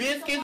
biscuits.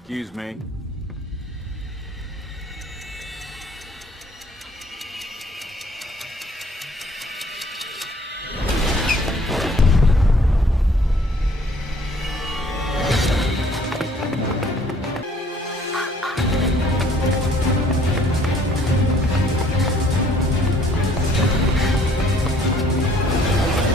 Excuse me.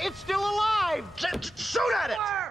It's still alive! Shoot at it!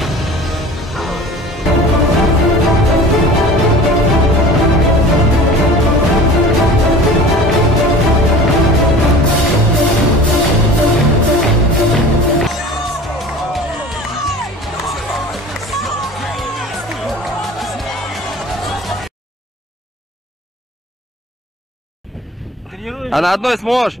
А на одной сможешь?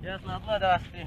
Сейчас на одной, давай, смотри.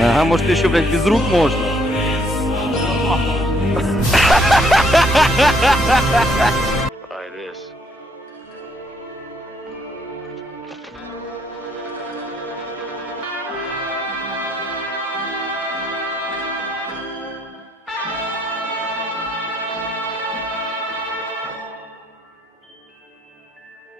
Ага, может ты еще, блядь, без рук можно. Try this.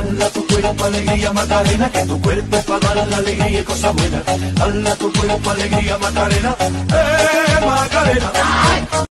Dala tu cuerpo alegría Macarena, que tu cuerpo es para dar la alegría y cosas buenas. Dala tu cuerpo alegría Macarena, eh Macarena.